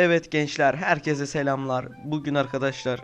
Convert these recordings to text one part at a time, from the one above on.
Evet gençler, herkese selamlar. Bugün arkadaşlar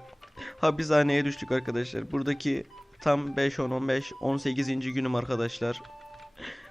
hapishaneye düştük arkadaşlar. Buradaki tam 5 10 15 18. günüm arkadaşlar.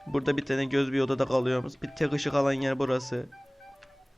Burada bir tane göz bir odada kalıyoruz. Bir tek ışık alan yer burası.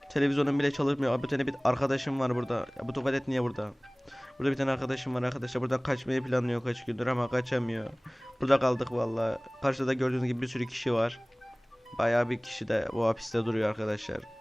Televizyonum bile çalışmıyor. Bir tane bir arkadaşım var burada. Ya bu tuvalet niye burada? Burada bir tane arkadaşım var arkadaşlar. Buradan kaçmayı planlıyor kaç gündür ama kaçamıyor. Burada kaldık vallahi. Karşıda gördüğünüz gibi bir sürü kişi var. Bayağı bir kişi de bu hapiste duruyor arkadaşlar.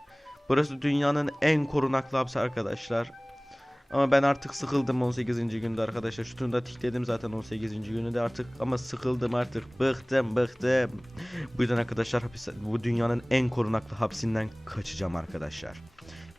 Burası dünyanın en korunaklı hapsi arkadaşlar. Ama ben artık sıkıldım 18. günde arkadaşlar. Şunu da tikledim zaten 18. günü de artık ama sıkıldım artık. Bıktım, bıktım. Bu yüzden arkadaşlar hapis bu dünyanın en korunaklı hapsinden kaçacağım arkadaşlar.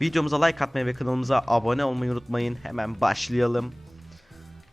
Videomuza like atmayı ve kanalımıza abone olmayı unutmayın. Hemen başlayalım.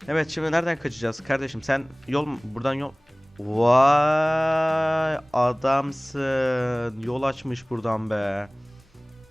Evet şimdi nereden kaçacağız kardeşim? Sen yol mu- buradan yol Vay adamsın. Yol açmış buradan be.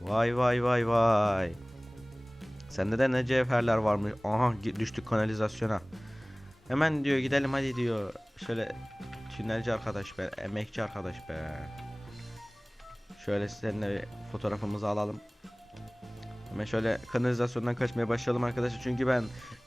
Vay vay vay vay. Sende de ne cevherler varmış. Aha düştük kanalizasyona. Hemen diyor gidelim hadi diyor. Şöyle tünelci arkadaş be, emekçi arkadaş be. Şöyle seninle fotoğrafımızı alalım. Hemen şöyle kanalizasyondan kaçmaya başlayalım arkadaşlar. Çünkü ben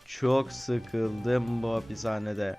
çok sıkıldım bu hapishanede.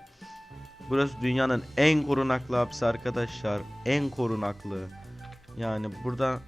Burası dünyanın en korunaklı hapsi arkadaşlar. En korunaklı. Yani burada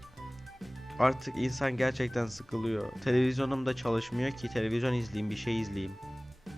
artık insan gerçekten sıkılıyor. Televizyonum da çalışmıyor ki televizyon izleyeyim, bir şey izleyeyim.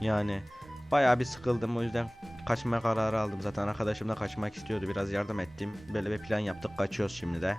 Yani bayağı bir sıkıldım o yüzden kaçma kararı aldım. Zaten arkadaşım da kaçmak istiyordu. Biraz yardım ettim. Böyle bir plan yaptık. Kaçıyoruz şimdi de.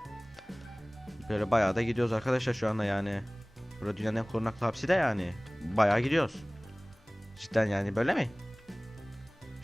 Böyle bayağı da gidiyoruz arkadaşlar şu anda yani. Burada dünyanın en korunaklı hapsi de yani. Bayağı gidiyoruz. Cidden yani böyle mi?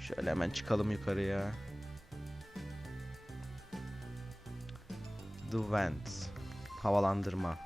Şöyle hemen çıkalım yukarıya. The vent. Havalandırma.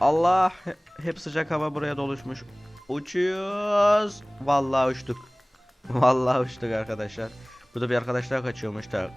Allah he- hep sıcak hava buraya doluşmuş. Uçuyoruz. Vallahi uçtuk. Vallahi uçtuk arkadaşlar. Burada bir arkadaşlar kaçıyormuş da.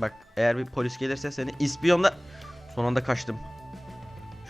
Bak eğer bir polis gelirse seni ispiyonla Son anda kaçtım.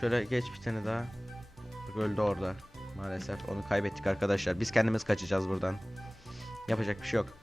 Şöyle geç bir tane daha. Öldü orada. Maalesef onu kaybettik arkadaşlar. Biz kendimiz kaçacağız buradan. Yapacak bir şey yok.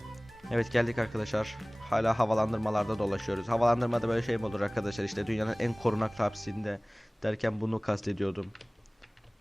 Evet geldik arkadaşlar. Hala havalandırmalarda dolaşıyoruz. Havalandırmada böyle şey mi olur arkadaşlar? İşte dünyanın en korunaklı hapsinde derken bunu kastediyordum.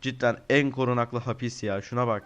Cidden en korunaklı hapis ya. Şuna bak.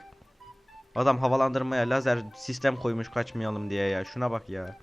Adam havalandırmaya lazer sistem koymuş kaçmayalım diye ya. Şuna bak ya.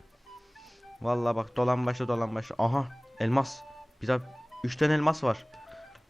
Vallahi bak dolan başı dolan başı. Aha elmas. Bir daha 3 tane elmas var.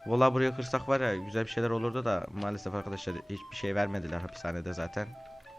Vallahi buraya kırsak var ya güzel bir şeyler olurdu da maalesef arkadaşlar hiçbir şey vermediler hapishanede zaten.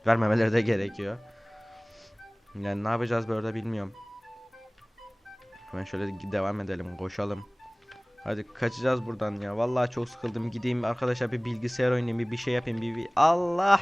Vermemeleri de gerekiyor. Yani ne yapacağız böyle bilmiyorum. Hemen şöyle devam edelim koşalım. Hadi kaçacağız buradan ya. Vallahi çok sıkıldım. Gideyim arkadaşlar bir bilgisayar oynayayım bir, bir şey yapayım bir, bir... Allah!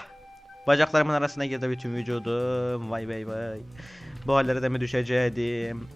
Bacaklarımın arasına girdi bütün vücudum. Vay vay vay. Bu hallere de mi düşeceğim?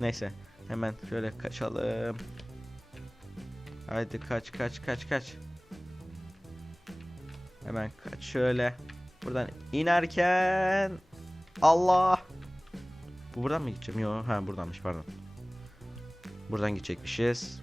Neyse. Hemen şöyle kaçalım. Haydi kaç kaç kaç kaç. Hemen kaç şöyle. Buradan inerken Allah. Bu buradan mı gideceğim? Yok, ha buradanmış pardon. Buradan gidecekmişiz.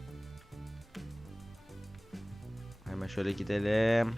Hemen şöyle gidelim.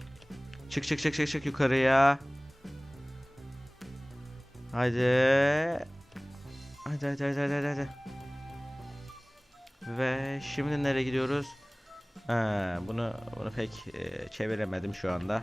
Çık çık çık çık çık yukarıya. Haydi. Hadi hadi hadi hadi. hadi. Ve şimdi nereye gidiyoruz? Ha, bunu bunu pek e, çeviremedim şu anda.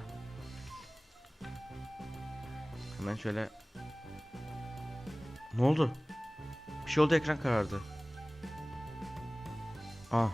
Hemen şöyle. Ne oldu? Bir şey oldu ekran karardı. Ah.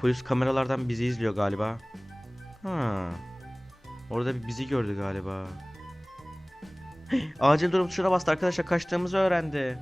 Polis kameralardan bizi izliyor galiba. Ha. Orada bir bizi gördü galiba. Acil durum tuşuna bastı arkadaşlar kaçtığımızı öğrendi.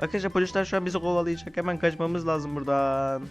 Arkadaşlar polisler şu an bizi kovalayacak. Hemen kaçmamız lazım buradan.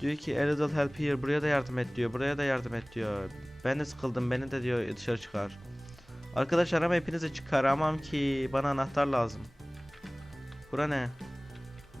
Diyor ki little help here. Buraya da yardım et diyor. Buraya da yardım et diyor. Ben de sıkıldım. Beni de diyor dışarı çıkar. Arkadaşlar ama hepinizi çıkaramam ki. Bana anahtar lazım. Bura ne?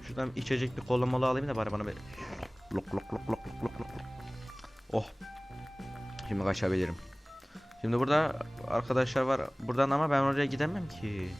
Şuradan içecek bir kola alayım da bari bana bir... Lok lok lok lok lok lok lok. Oh. Şimdi kaçabilirim. Şimdi burada arkadaşlar var. Buradan ama ben oraya gidemem ki.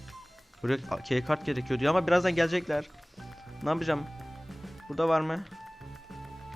Buraya key kart gerekiyor diyor ama birazdan gelecekler. Ne yapacağım? Burada var mı?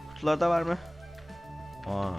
Kutularda var mı? Aa,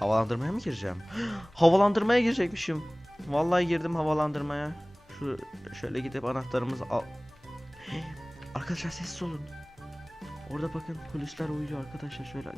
havalandırmaya mı gireceğim? havalandırmaya girecekmişim. Vallahi girdim havalandırmaya. Şu şöyle gidip anahtarımızı al. Arkadaşlar sessiz olun. Orada bakın polisler uyuyor arkadaşlar şöyle.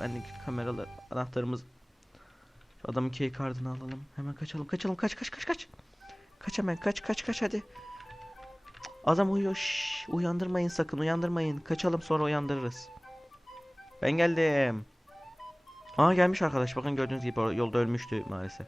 Bendeki kameralar anahtarımız. Şu adamın key kartını alalım. Hemen kaçalım kaçalım kaç kaç kaç kaç. Kaç hemen kaç kaç kaç hadi. Adam uyuyor. Şşş, uyandırmayın sakın uyandırmayın. Kaçalım sonra uyandırırız. Ben geldim. Aa gelmiş arkadaş. Bakın gördüğünüz gibi yolda ölmüştü maalesef.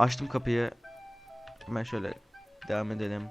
Açtım kapıyı. Hemen şöyle devam edelim.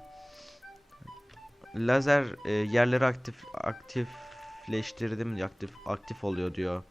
Lazer e, yerleri aktif aktifleştirdim. Aktif aktif oluyor diyor.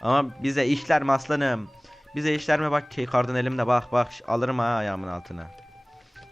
Ama bize işler mi aslanım? Bize işler mi bak keycard'ın elimde bak bak alırım ha ayağımın altına.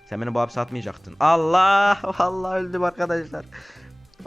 Sen beni bu hapse atmayacaktın. Allah vallahi öldüm arkadaşlar.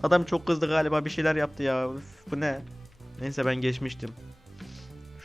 Adam çok kızdı galiba bir şeyler yaptı ya. Üf, bu ne? Neyse ben geçmiştim.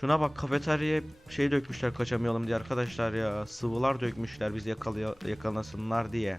Şuna bak kafeteryaya şey dökmüşler kaçamayalım diye arkadaşlar ya. Sıvılar dökmüşler biz yakalaya yakalasınlar diye.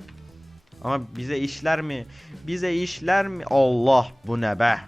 Ama bize işler mi? Bize işler mi? Allah bu ne be?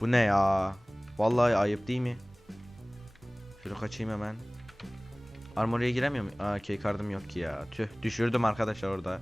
Bu ne ya? Vallahi ayıp değil mi? Şöyle kaçayım hemen. Armory'e giremiyor muyum? Aa keycard'ım yok ki ya. Tüh düşürdüm arkadaşlar orada.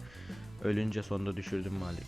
Ölünce sonunda düşürdüm mali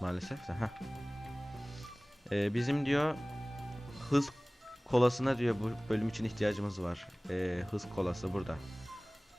maalesef de. Heh. Ee, bizim diyor hız kolasına diyor bu bölüm için ihtiyacımız var. Ee, hız kolası burada.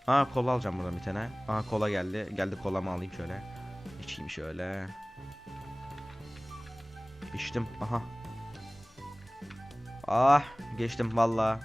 Aa kola alacağım buradan bir tane. Aa kola geldi. Geldi kolamı alayım şöyle. İçeyim şöyle. İçtim. Aha. Ah geçtim valla.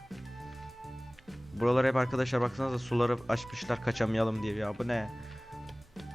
Buralar hep arkadaşlar baksanıza suları açmışlar kaçamayalım diye ya bu ne?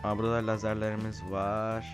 Aa burada lazerlerimiz var.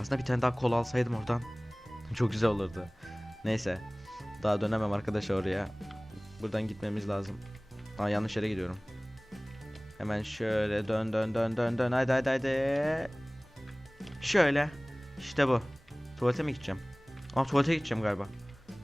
Aslında bir tane daha kola alsaydım oradan. Çok güzel olurdu. Neyse. Daha dönemem arkadaşlar oraya. Buradan gitmemiz lazım. Aa yanlış yere gidiyorum. Hemen şöyle dön dön dön dön dön haydi haydi haydi. Şöyle. İşte bu. Tuvalete mi gideceğim? Aa tuvalete gideceğim galiba.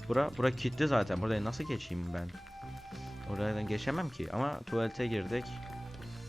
Bura bura kilitli zaten. Burayı nasıl geçeyim ben? Oradan geçemem ki ama tuvalete girdik.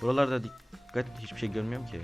Buralarda dikkat hiçbir şey görmüyorum ki.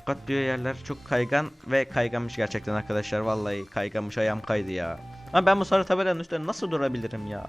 Dikkat diyor yerler çok kaygan ve kayganmış gerçekten arkadaşlar. Vallahi kayganmış ayağım kaydı ya. Ama ben bu sarı tabelanın üstünde nasıl durabilirim ya?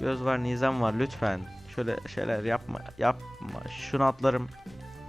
Göz var, nizam var lütfen. Şöyle şeyler yapma, yapma. Şunu atlarım.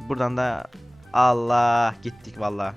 Buradan da Allah gittik valla.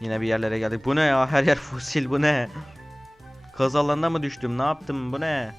Yine bir yerlere geldik. Bu ne ya? Her yer fosil bu ne? Kaz alanına mı düştüm? Ne yaptım? Bu ne?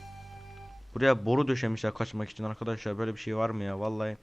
Buraya boru döşemişler kaçmak için arkadaşlar. Böyle bir şey var mı ya? Vallahi.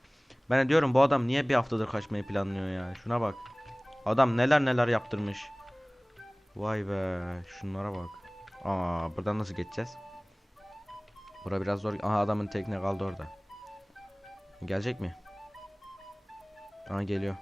Ben diyorum bu adam niye bir haftadır kaçmayı planlıyor ya? Şuna bak. Adam neler neler yaptırmış. Vay be. Şunlara bak. Aa, buradan nasıl geçeceğiz? Bura biraz zor. Aha adamın tekne kaldı orada. Gelecek mi? Aha geliyor.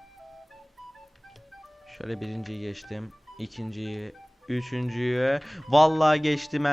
Şöyle birinciyi geçtim. ikinciyi, üçüncüyü. Vallahi geçtim he.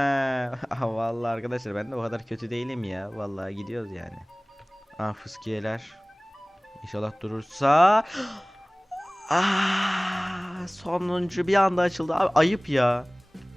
Vallahi arkadaşlar ben de o kadar kötü değilim ya. Vallahi gidiyoruz yani. Ah fıskiyeler. İnşallah durursa. Ah, sonuncu bir anda açıldı. Abi ayıp ya.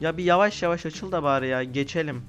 Ya bir yavaş yavaş açıl da bari ya. Geçelim.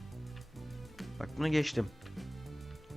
Bak bunu geçtim.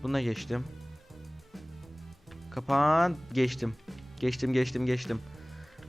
Buna geçtim. Kapan. Geçtim. Geçtim geçtim geçtim.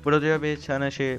Burada diyor bir tane şey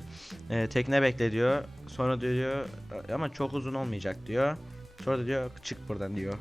e, tekne bekle diyor. Sonra diyor ama çok uzun olmayacak diyor. Sonra diyor çık buradan diyor.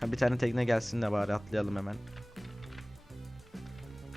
Ha, bir tane tekne gelsin de bari atlayalım hemen.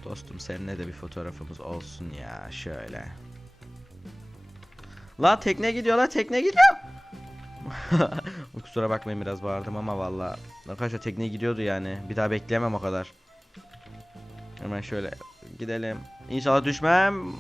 Dostum seninle de bir fotoğrafımız olsun ya şöyle. La tekne gidiyor la tekne gidiyor. Kusura bakmayın biraz bağırdım ama valla arkadaşlar tekne gidiyordu yani. Bir daha bekleyemem o kadar. Hemen şöyle gidelim. İnşallah düşmem.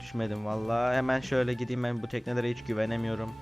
Düşmedim valla. Hemen şöyle gideyim ben bu teknelere hiç güvenemiyorum.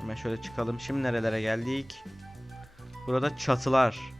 Hemen şöyle çıkalım. Şimdi nerelere geldik? Burada çatılar.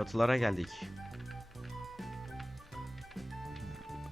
Çatılara geldik.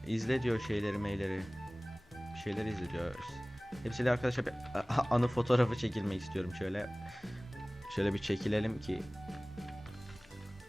İzle diyor şeyleri meyleri. Bir şeyler izle diyor. Hepsiyle arkadaşlar bir anı fotoğrafı çekilmek istiyorum şöyle. Şöyle bir çekilelim ki.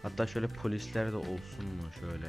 Hatta şöyle polisler de olsun mu şöyle.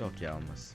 Yok ya olmaz.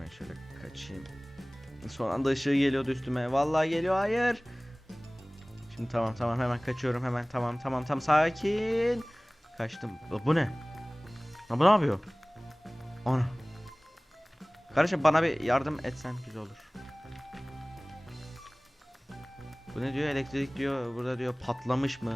Ben şöyle kaçayım. Son anda ışığı geliyordu üstüme. Vallahi geliyor hayır. Tamam tamam hemen kaçıyorum hemen tamam tamam tam sakin. Kaçtım. Bu ne? Ha bu ne yapıyor? Ana. Kardeşim bana bir yardım etsen güzel olur. Bu ne diyor elektrik diyor burada diyor patlamış mı?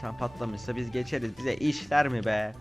Tam patlamışsa biz geçeriz. Bize işler mi be?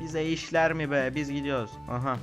Bize işler mi be? Biz gidiyoruz. Aha.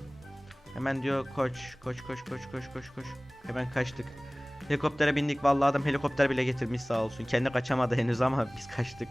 Hemen diyor koş koş koş koş koş koş koş. Hemen kaçtık. Helikoptere bindik vallahi adam helikopter bile getirmiş sağ olsun. Kendi kaçamadı henüz ama biz kaçtık.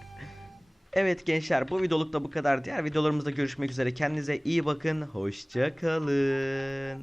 Evet gençler bu videoluk da bu kadar. Diğer videolarımızda görüşmek üzere. Kendinize iyi bakın. Hoşça kalın.